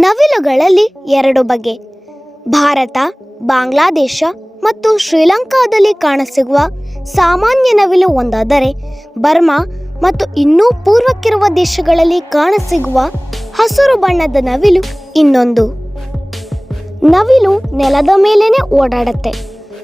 ನವಿಲುಗಳಲ್ಲಿ ಎರಡು ಬಗೆ. ಭಾರತ, ಬಾಂಗ್ಲಾದೇಶ ಮತ್ತು ಶ್ರೀಲಂಕಾದಲ್ಲಿ ಕಾಣಸಿಗುವ ಸಾಮಾನ್ಯ ನವಿಲು ಒಂದಾದರೆ ಬರ್ಮಾ ಮತ್ತು ಇನ್ನೂ ಪೂರ್ವಕ್ಕಿರುವ ದೇಶಗಳಲ್ಲಿ ಕಾಣಸಿಗುವ ಹಸಿರು ಬಣ್ಣದ ನವಿಲು ಇನ್ನೊಂದು. ನವಿಲು ನೆಲದ ಮೇಲೇನೆ ಓಡಾಡುತ್ತೆ.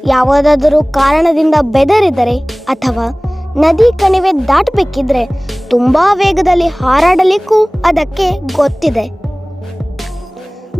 ಯಾವುದಾದರೂ ಕಾರಣದಿಂದ ಬೆದರಿದರೆ ಅಥವಾ ನದಿ ಕಣಿವೆ ದಾಟಬೇಕಿದ್ರೆ ತುಂಬಾ ವೇಗದಲ್ಲಿ ಹಾರಾಡಲಿಕ್ಕೂ ಅದಕ್ಕೆ ಗೊತ್ತಿದೆ.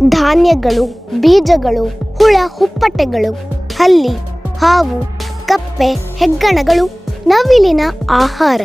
ಧಾನ್ಯಗಳು, ಬೀಜಗಳು, ಹುಳ, ಹುಪ್ಪಟೆಗಳು, ಹಲ್ಲಿ, ಹಾವು, ಕಪ್ಪೆ, ಹೆಗ್ಗಣಗಳು, ನವಿಲಿನ ಆಹಾರ.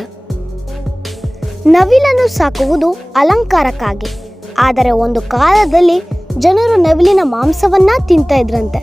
ನವಿಲನ್ನು ಸಾಕುವುದು ಅಲಂಕಾರಕ್ಕಾಗಿ. ಆದರೆ ಒಂದು ಕಾಲದಲ್ಲಿ ಜನರು ನವಿಲಿನ ಮಾಂಸವನ್ನ ತಿಂತ ಇದ್ರಂತೆ.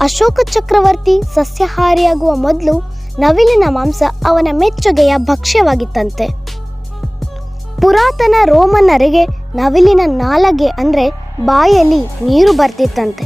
ಅಶೋಕ ಚಕ್ರವರ್ತಿ ಸಸ್ಯಾಹಾರಿಯಾಗುವ ಮೊದಲು ನವಿಲಿನ ಮಾಂಸ ಅವನ ಮೆಚ್ಚುಗೆಯ ಭಕ್ಷ್ಯವಾಗಿತ್ತಂತೆ. ಪುರಾತನ ರೋಮನ್ನರಿಗೆ ನವಿಲಿನ ನಾಲಗೆ ಅಂದ್ರೆ ಬಾಯಲ್ಲಿ ನೀರು ಬರ್ತಿತ್ತಂತೆ.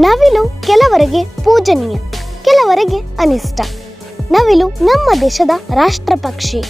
ನವಿಲು ಕೆಲವರಿಗೆ ಪೂಜನೀಯ, ಕೆಲವರಿಗೆ ಅನಿಷ್ಟ. ನವಿಲು ನಮ್ಮ ದೇಶದ ರಾಷ್ಟ್ರ ಪಕ್ಷಿ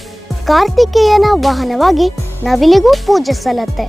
ಕಾರ್ತಿಕೇಯನ ವಾಹನವಾಗಿ ನವಿಲಿಗೂ ಪೂಜಿಸಲತ್ತೆ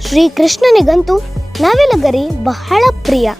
ಶ್ರೀಕೃಷ್ಣನಿಗಂತೂ ನವಿಲುಗರಿ ಬಹಳ ಪ್ರಿಯ.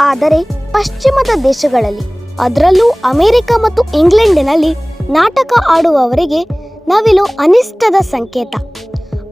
ಆದರೆ ಪಶ್ಚಿಮದ ದೇಶಗಳಲ್ಲಿ, ಅದರಲ್ಲೂ ಅಮೆರಿಕ ಮತ್ತು ಇಂಗ್ಲೆಂಡಿನಲ್ಲಿ ನಾಟಕ ಆಡುವವರಿಗೆ ನವಿಲು ಅನಿಷ್ಟದ ಸಂಕೇತ.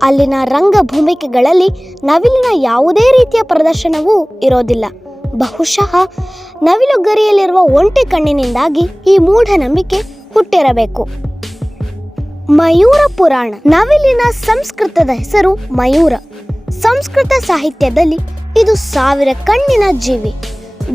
ಅಲ್ಲಿನ ರಂಗಭೂಮಿಕೆಗಳಲ್ಲಿ ನವಿಲಿನ ಯಾವುದೇ ರೀತಿಯ ಪ್ರದರ್ಶನವೂ ಇರೋದಿಲ್ಲ. ಬಹುಶಃ ನವಿಲುಗರಿಯಲ್ಲಿರುವ ಒಂಟೆ ಕಣ್ಣಿನಿಂದಾಗಿ ಈ ಮೂಢನಂಬಿಕೆ ಹುಟ್ಟಿರಬೇಕು. ಮಯೂರ ಪುರಾಣ. ನವಿಲಿನ ಸಂಸ್ಕೃತದ ಹೆಸರು ಮಯೂರ. ಸಂಸ್ಕೃತ ಸಾಹಿತ್ಯದಲ್ಲಿ ಇದು ಸಾವಿರ ಕಣ್ಣಿನ ಜೀವಿ.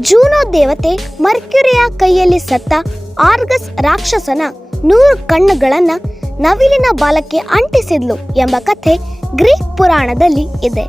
ಜೂನೋ ದೇವತೆ ಮರ್ಕ್ಯುರಿಯ ಕೈಯಲ್ಲಿ ಸತ್ತ ಆರ್ಗಸ್ ರಾಕ್ಷಸನ ನೂರು ಕಣ್ಣುಗಳನ್ನ ನವಿಲಿನ ಬಾಲಕ್ಕೆ ಅಂಟಿಸಿದ್ಲು ಎಂಬ ಕಥೆ ಗ್ರೀಕ್ ಪುರಾಣದಲ್ಲಿ ಇದೆ.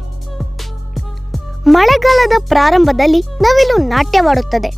ಮಳೆಗಾಲದ ಪ್ರಾರಂಭದಲ್ಲಿ ನವಿಲು ನಾಟ್ಯವಾಡುತ್ತದೆ.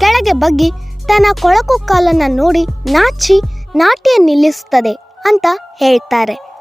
ಕೆಳಗೆ ಬಗ್ಗಿ ತನ್ನ ಕೊಳಕು ಕಾಲನ್ನು ನೋಡಿ ನಾಚಿ ನಾಟ್ಯ ನಿಲ್ಲಿಸುತ್ತದೆ ಅಂತ ಹೇಳ್ತಾರೆ.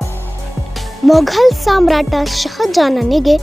ಮೊಘಲ್ ಸಾಮ್ರಾಟ ಶಹಜಾನನಿಗೆ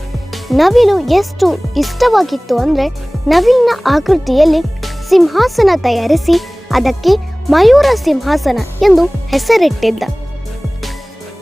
ನವಿಲು ಎಷ್ಟು ಇಷ್ಟವಾಗಿತ್ತು ಅಂದರೆ ನವಿಲಿನ ಆಕೃತಿಯಲ್ಲಿ ಸಿಂಹಾಸನ ತಯಾರಿಸಿ ಅದಕ್ಕೆ ಮಯೂರ ಸಿಂಹಾಸನ ಎಂದು ಹೆಸರಿಟ್ಟಿದ್ದ.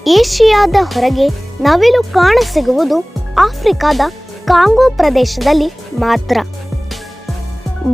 ಏಷ್ಯಾದ ಹೊರಗೆ ನವಿಲು ಕಾಣಸಿಗುವುದು ಆಫ್ರಿಕಾದ ಕಾಂಗೋ ಪ್ರದೇಶದಲ್ಲಿ ಮಾತ್ರ.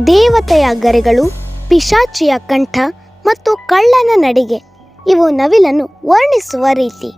ದೇವತೆಯ ಗರೆಗಳು, ಪಿಶಾಚಿಯ ಕಂಠ ಮತ್ತು ಕಳ್ಳನ ನಡಿಗೆ, ಇವು ನವಿಲನ್ನು ವರ್ಣಿಸುವ ರೀತಿ.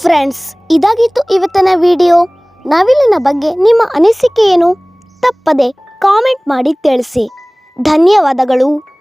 ಫ್ರೆಂಡ್ಸ್, ಇದಾಗಿತ್ತು ಇವತ್ತಿನ ವಿಡಿಯೋ. ನವಿಲಿನ ಬಗ್ಗೆ ನಿಮ್ಮ ಅನಿಸಿಕೆ ಏನು? ತಪ್ಪದೆ ಕಾಮೆಂಟ್ ಮಾಡಿ ತಿಳಿಸಿ. ಧನ್ಯವಾದಗಳು.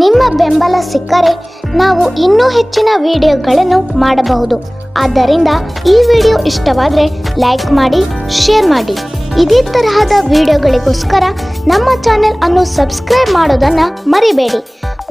ನಿಮ್ಮ ಬೆಂಬಲ ಸಿಕ್ಕರೆ ನಾವು ಇನ್ನೂ ಹೆಚ್ಚಿನ ವಿಡಿಯೋಗಳನ್ನು ಮಾಡಬಹುದು. ಆದ್ದರಿಂದ ಈ ವಿಡಿಯೋ ಇಷ್ಟವಾದರೆ ಲೈಕ್ ಮಾಡಿ, ಶೇರ್ ಮಾಡಿ. ಇದೇ ತರಹದ ವಿಡಿಯೋಗಳಿಗೋಸ್ಕರ ನಮ್ಮ ಚಾನೆಲ್ ಅನ್ನು ಸಬ್ಸ್ಕ್ರೈಬ್ ಮಾಡೋದನ್ನು ಮರಿಬೇಡಿ.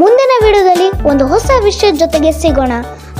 ಮುಂದಿನ ವಿಡಿಯೋದಲ್ಲಿ ಒಂದು ಹೊಸ ವಿಷಯದ ಜೊತೆಗೆ ಸಿಗೋಣ.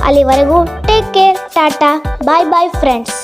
ಅಲ್ಲಿವರೆಗೂ take care tata bye bye friends